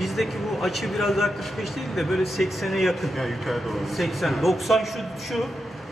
Bizdeki bu açı biraz daha 45 değil de böyle 80'e yakın. Ya yukarı doğru. 80, 90 şu şu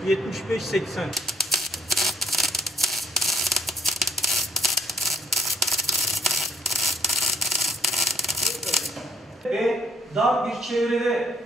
75 80. Ve dar bir çevrede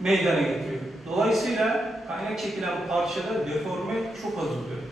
meydana getiriyor. Dolayısıyla kaynak çekilen parçada deforme çok az oluyor.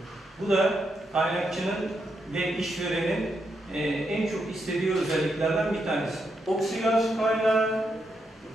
Bu da kaynakçının ve işverenin e, en çok istediği özelliklerden bir tanesi. Oksijaj kaynağı,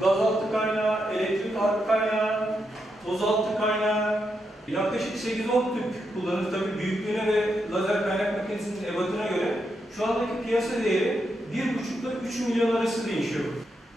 gaz altı kaynağı, elektrik altı kaynağı, toz altı kaynağı, yaklaşık 8-10 tüp kullanır tabii büyüklüğüne ve lazer kaynak makinesinin ebatına göre. Şu andaki piyasa değeri 1,5 ile 3 milyon arası değişiyor.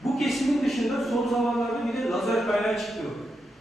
Bu kesimin dışında son zamanlarda bir de lazer kaynağı çıkıyor.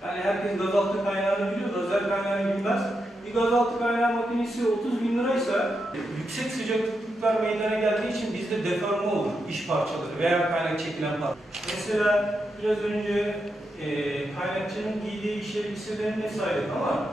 Yani herkes gazaltı kaynağını biliyor, lazer kaynağını bilmez. Bir gazaltı kaynağı makinesi 30 bin liraysa yüksek sıcaklıklar meydana geldiği için bizde deforme olur iş parçaları veya kaynak çekilen parça. Mesela biraz önce e, kaynakçının giydiği iş elbiselerini saydık ama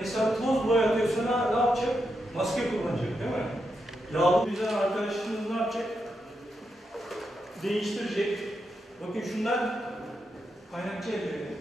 mesela toz boyatıyorsa ne, yapacak? Maske kullanacak değil mi? Yağlı güzel arkadaşınız ne yapacak? değiştirecek. Bakın şunlar kaynakçı eldivenleri.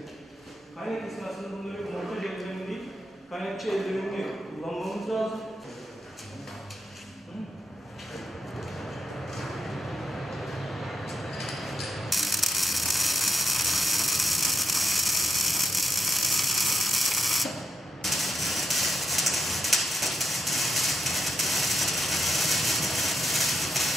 Kaynak esnasında bunları montaj eldiveni değil, kaynakçı eldivenini kullanmamız lazım.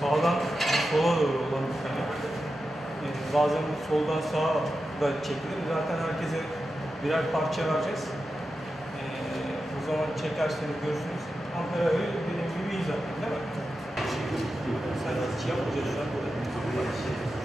Sağdan sola doğru olan bir kaynak. Ee, bazen soldan sağa da çekilir. Zaten herkese birer parça vereceğiz. Ee, o zaman çekerseniz görürsünüz. Ankara öyle dediğim gibi iyi zaten değil mi? Sen nasıl yapmayacağız şu an burada?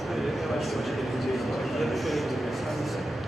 Şöyle yavaş yavaş geleceğiz. Ya da şöyle gideceğiz.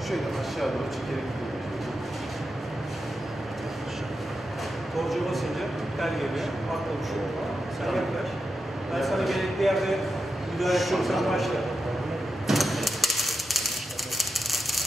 Şöyle aşağı doğru çekerek gidiyor. Torcu basınca tel geliyor. Fark oluşuyor. Sen yaklaş. Ben sana gerekli yerde müdahale edeceksen başla.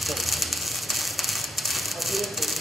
Biraz daha yaklaşık.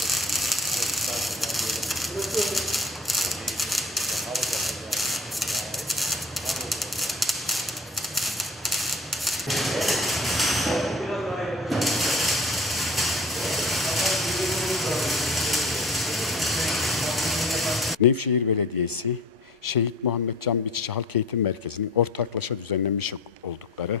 Nevşehir Belediyesi, Şehit Muhammed Can Biçici Halk Eğitim Merkezi'nin ortaklaşa düzenlenmiş oldukları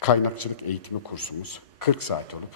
kaynakçılık eğitimi kursumuz 40 saat olup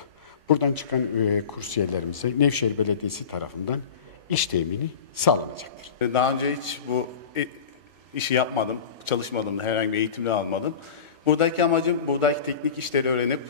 buradan çıkan e, kursiyerlerimize Nevşehir Belediyesi tarafından iş temini sağlanacaktır. Daha önce hiç bu i- işi yapmadım, çalışmadım da herhangi bir eğitim de almadım. Buradaki amacım buradaki teknik işleri öğrenip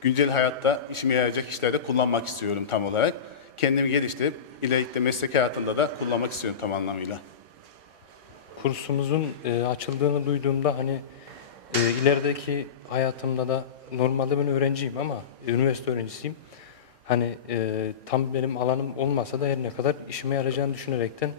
güncel hayatta işime yarayacak işlerde kullanmak istiyorum tam olarak. Kendimi geliştirip ileride meslek hayatında da kullanmak istiyorum tam anlamıyla. kursumuzun e, açıldığını duyduğumda hani e, ilerideki hayatımda da normalde ben öğrenciyim ama üniversite öğrencisiyim. Hani e, tam benim alanım olmasa da her ne kadar işime yarayacağını düşünerekten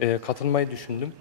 e, katılmayı düşündüm.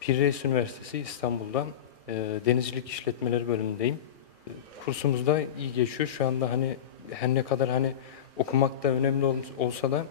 Pir Reis Üniversitesi İstanbul'dan e, denizcilik işletmeleri bölümündeyim. E, Kursumuz da iyi geçiyor. Şu anda hani her ne kadar hani okumak da önemli ol- olsa da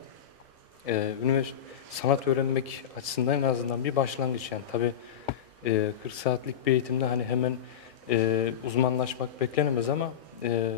e, üniversite sanat öğrenmek açısından en azından bir başlangıç yani tabi 40 saatlik bir eğitimde hani hemen e, uzmanlaşmak beklenemez ama e,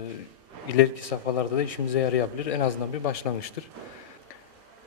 ileriki safhalarda da işimize yarayabilir en azından bir başlangıçtır.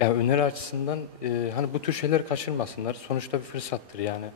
Yani öneri açısından e, hani bu tür şeyler kaçırmasınlar sonuçta bir fırsattır yani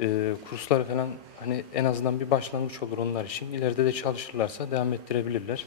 e, kurslar falan hani en azından bir başlangıç olur onlar için ileride de çalışırlarsa devam ettirebilirler.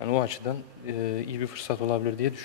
Yani o açıdan e, iyi bir fırsat olabilir diye düşünüyorum.